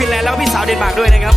ฟินแลนด์แล้วก็พี่สาวเดนมาร์กด้วยนะครับ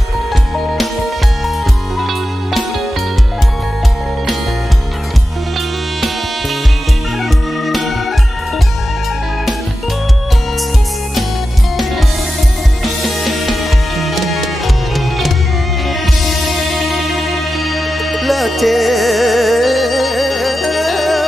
เลิกเจ็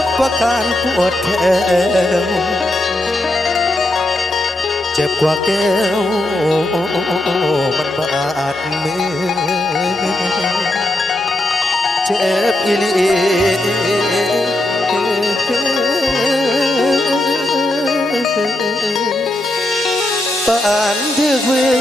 บเพราะการปวดแขว เจ็บกว่าแก้ว มันบาดมือเจ็บอีลีปานถือมือ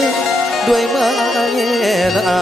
ด้วยไม้นา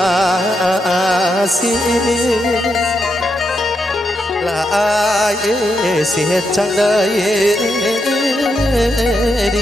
สีลายเสียจังได้ดี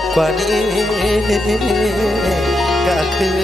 บกว่านี้ก็คือ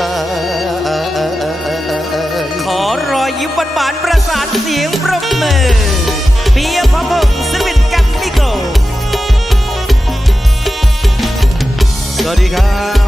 ตายขอรอยยิ้มหวานๆประสานเสียงปรบมือเปียพะพงศ์ศิลปินแกัมมิโก สวัสดีครับ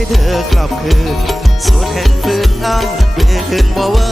ให้เธอกลับคืนสูดแห่งฟืนอ้างเบื่อคืนบ่ไหว่า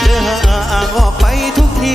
เธอห่างออกไปทุกที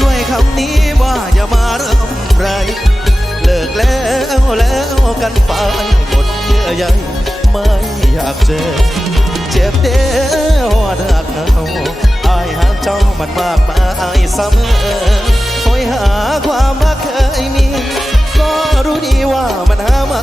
ด้วยคำนี้ว่าอย่ามาเริ่มไร เลิกแล้วแล้วกันไปหมดเยื่อใยไม่อยากเจอ เจ็บเด้อหัวหักเอาอายหากเจ้ามันมากมายเสมอคอยหาความรักเคยมี ก็รู้ดีว่ามันหาไม่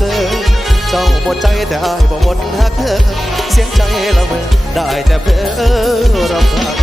เจอ เจ้าหมดใจแต่อายบ่หมดหักเธอเสียงใจละเมอได้แต่เพ้อรำพัน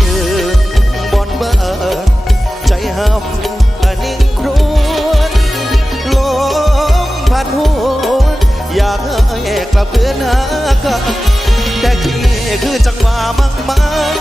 คืนบนเบิดใจห้ำอันนิ่งครวนลมพัดหวนอยากให้กลับคืนหากันแต่ที่คือจังหวะมั่งมัน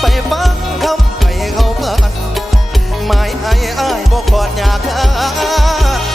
ไปฟังคำไปเขาเพื่อนหมายไอ้ไอ้ายบอกก่อนอยากหา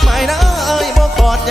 หมายนะไอ้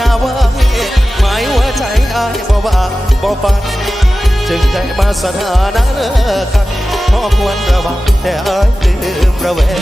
ายบอกก่อนอย่าไว้หมายหัวใจไอ้ายบอกว่าบอกฝัน จึงได้มาสถานะเลิกกันพอควรระวังแต่ไอ้ายลืมระแวง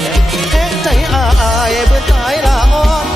แห้งใจไอ้ายเบื่อตายละอ่อน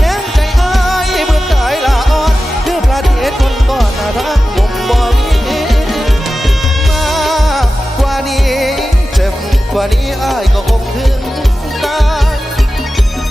แห้งใจไอ้ายเบื่อตายละอ่อนคือประเทศคนก่อนนะทักผมบ่มีมากกว่านี้เจ็บกว่านี้อ้ายก็คงถึงตาย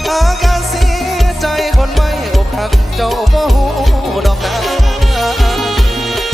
อาการ คนไม่อกหักเจ้าก็หูดอกนา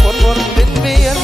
คนวนเวียนเวียน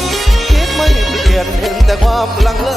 คิดไม่เปลี่ยนเห็นแต่ความลังเล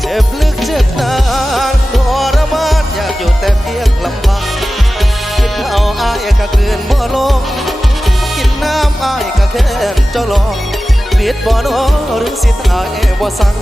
เจ็บลึกเจ็บนานทรมานอยากอยู่แต่เพียงลำพังคิดเอาอ้ายก็คืนบ่ลงกินน้ำอ้ายก็แค่นเจ้าลองเลียดบ่โนหรือสิตายบ่สั่ง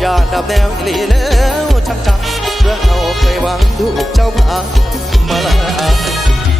อย่าดับแนวอีหลีแล้วชังจังเรื่องเราเคยหวังถูกเจ้าพา มาลา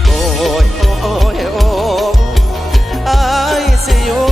โอ้ยโอ้ยโอ้ยอ้สิอยู่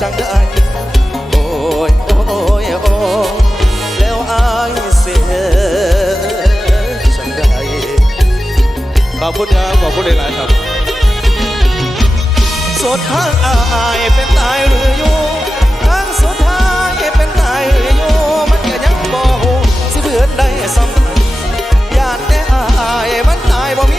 จังได้โอ้ยโอ้ยโอ้แล้วไอ้เสียจังได้ขอบคุณครับขอบคุณหลายๆครับสุดทางอายเป็น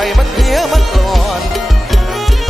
ใจมันเพียมันร้อน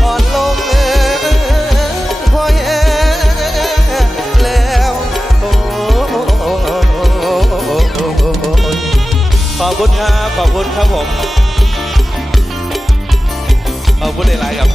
อ่อนลงเออพอแย่แล้วโอ้ยขอบคุณครับขอบคุณครับผมขอบคุณหลายๆครับ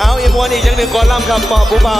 เอาอีกมวนอีกอย่างหนึ่งก่อนล่ำครับปอบผู้เบา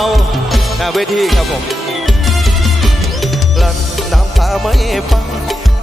หน้าเวทีครับผมลันน้ำตาไม่ฟัง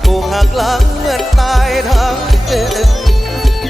ถูกหักหลังเหมือนตายทั้งเอ็น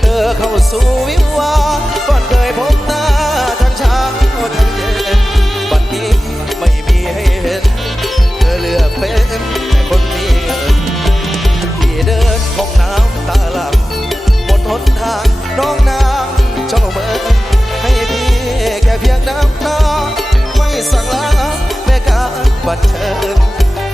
เธอเข้าสู่วิวาก่อนเคยพบหน้าทั้งเช้าทั้งเย็นวันนี้ไม่มีให้เห็น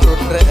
pro trem.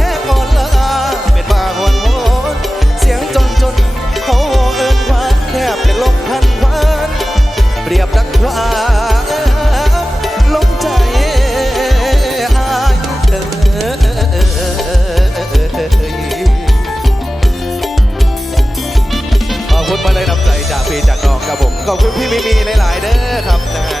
ขอบคุณพี่มีมีหลาย ๆ เด้อครับนะฮะ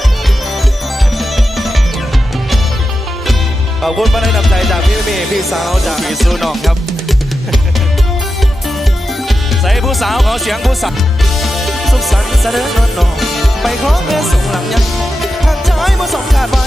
ขอบคุณมาได้นำใจจากพี่มีพี่สาวจากอีซูนองครับ ใส่ผู้สาวขอเสียงผู้สาวสุขสันต์เสด็จนวลนอง ไปคล้องเงินส่งหลังยังทางชายบ่สมขาดไว้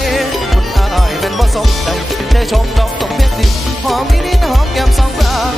คุณอายเป็นบ่สมใจได้ชมดอกตกเพียงดิหอมนิดนิดหอมแก้มสองกลาง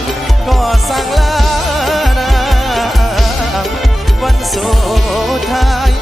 ก็สั่งลานา วันสุดท้าย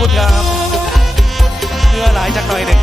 คุณครับเนื้อหลายจักหน่อยหนึ่ง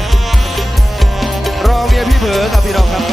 รอเมียพี่เผอครับพี่น้องครับ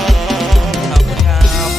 ขอบคุณครับ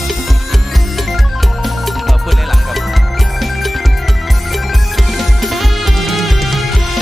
ขอบคุณในหลังครับ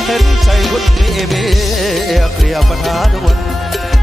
เห็นใจคุณมีเมียเคลียร์ปัญหาด่วน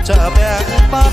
จะแบ่งปัน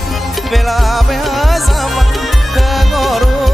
เวลาไปหาสามันเธอก็รู้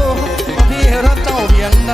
ว่าพี่รักเจ้าเพียงใด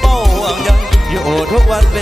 เฝ้าหวังยังอยู่ทุกวันเว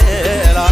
ลา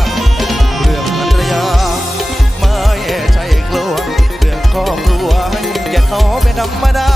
ธรรมดา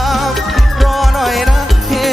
รอหน่อยนะพี่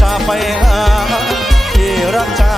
จะไปหาที่รักจา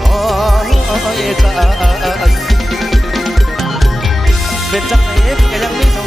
โอ้ยจ้าเป็นจังไหนพี่ก็ยังมีเจ้า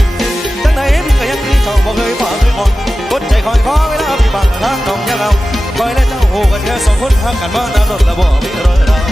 จังไหนพี่ก็ยังมีเจ้าบ่เคยฝ่าเคยอ่อนกดใจคอยขอเวลาพี่บังทางน้องอยังเอาคอยและเจ้าโหกันแค่สองคนหักกันมานานรถและบ่มีรอยราว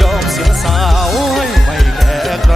ดอกเสียสาวให้ไม่แก่ใคร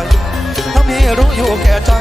ถ้าพี่รู้อยู่แก่ใจ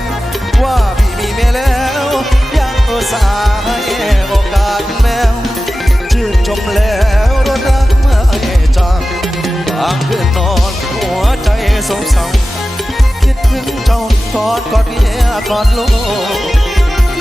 กอดลูก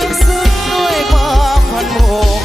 ลึกซึ้งด้วยความพันผูก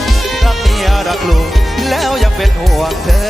รักเมียรักลูกแล้วยังเป็นห่วงเธอ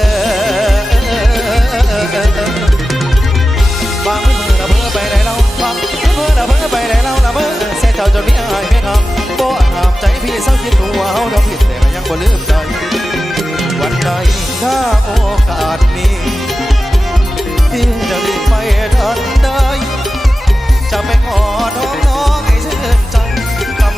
บางเมื่อละเพ้อไปไหนเราบางมือละเพ้อไปไหนเราละเพ้อเสียเจ้าจนมีอายไม่ทำบ่อาจห้ามใจพี่เศร้าคิดหัวเอาเดาผิดแต่ก็ยังบ่ลืม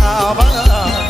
ชาวบ้าน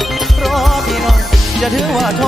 รอพี่น้องจะถือว่าท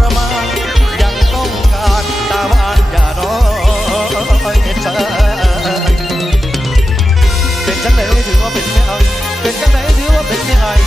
รมานยังต้องการตาหวานอย่าน้อยใจเป็นจังไหนถือว่าเป็นไม่ไอายเป็นจังไหนถือว่าเป็นไม่ไอาย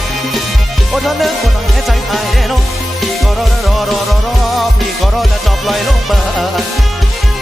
อดทนเนื้อคนหน่อยให้ใจอายแน่นอนพี่ก็รอรอรอรอรอพี่ก็รอจะจอบลอยลงมา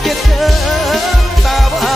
คิดถึงตาบ้า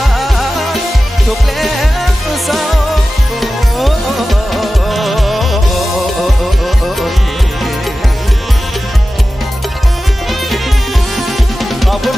นทุกแล้วเศร้า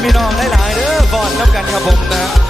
พี่น้องหลายๆเด้อก่อนน้ำกันครับผมนะ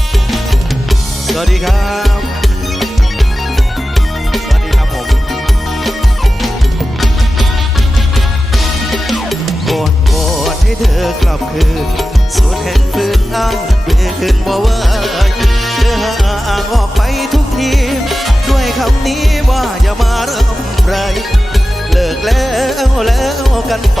กันไป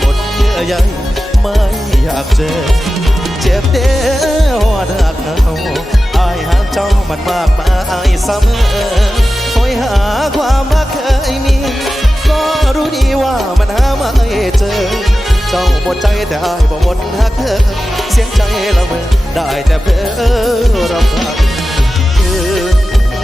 หมดเยื่อใยไม่อยากเจอ เจ็บเด้อหัวหักเอาอายหาเจ้ามันมากมายเสมอคอยหาความรักเคยมี ก็รู้ดีว่ามันหาไม่เจอ เจ้าหมดใจแต่อายบ่หมดหักเธอเสียงใจละเมอได้แต่เพ้อรำพันคือ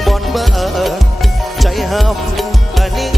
บนเบอร์ใจห้ำอันนิ่งครวน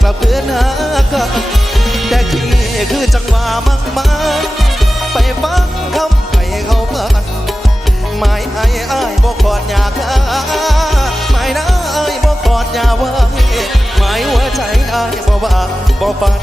กลับเพื่อนหากันแต่ที่คือจังหวะมั่งมันไปฟังคำไปเขาพันหมายไอ้ไอ้บอกกอนอยากหาหมายนะไอ้บอกกอนอยาไว้หมายหัวใจไอ้ายบ่บางบ่ฟัน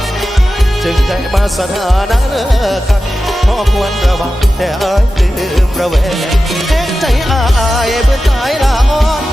จึงได้มาสถานะเลิกกันพอควรระวังแต่ไอ้ายลืมระแวงแห้งใจอายเบื่อตายละอ่อน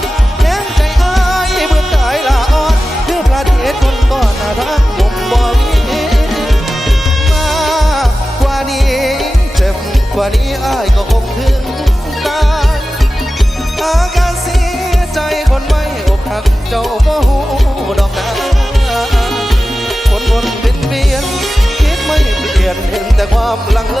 ความลังเล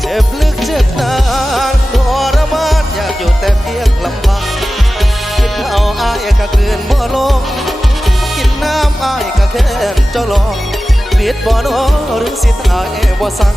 เจ็บลึกเจ็บนานทรมานอยากอยู่แต่เพียงลำพังคิดเอาอายก็คืนบ่ลงกินน้ำอายก็แค่นเจ้าลองเลียดบ่โนหรือสิตายบ่สั่ง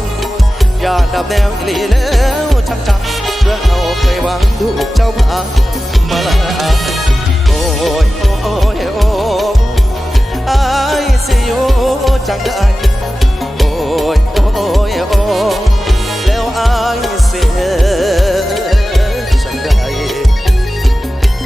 อย่าดับแนวอีหลีแล้วชังจังเรื่องเราเคยหวังถูกเจ้าพามาลาโอ้ยโอ้ยโอ้ยอายสิอยู่จังได้ ยโอ้ยโอ้แล้วอายสิจังได้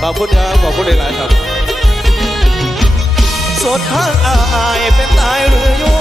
ขอบคุณครับขอบคุณหลายๆครับ สดทางอายเป็นตายหรืออยู่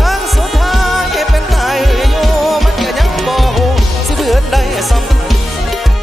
ทางสดทายเป็นตายหรืออยู่มันก็ยังบ่หูสิเพื่อนได้สัมผัส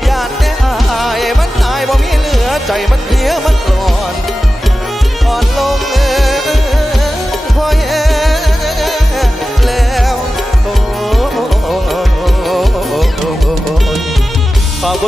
ญาติแต่อายมันตายบ่มีเหลือใจมันเพลียมันร้อน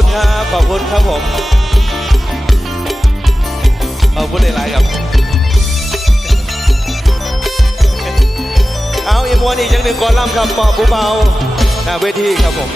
คุณครับ ขอบคุณครับผม ขอบคุณหลายๆครับเอาอีกมวนอีกอย่างหนึ่งก่อนล่ำครับปอบผู้เบาหน้าเวทีครับผม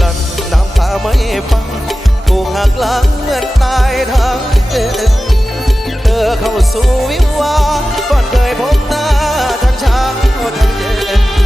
ลันน้ำตาไม่ฟังถูกหักหลังเหมือนตายทั้งเอเธอเข้าสู่วิวาก่อนเคยพบหน้าทั้งเช้าทั้งเย็นวัน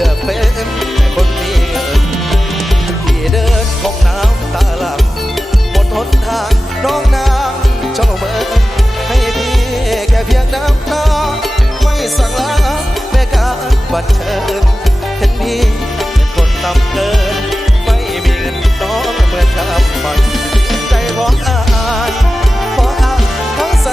ลือกเป็นแต่คนมีเงินที่เดินของน้ำตาหลังหมดหนทางน้องนางเจ้าเมืองให้พี่แค่เพียงน้ำตาไม่สั่งลาแม่การบัดเทิงเห็นพี่เป็นคนต่ำเกิน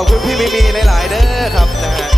ขอบคุณพี่มีมีหลาย ๆ เด้อครับนะฮะ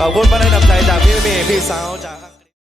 ขอบคุณมาในน้ำใจจากพี่เมย์พี่สาวจาก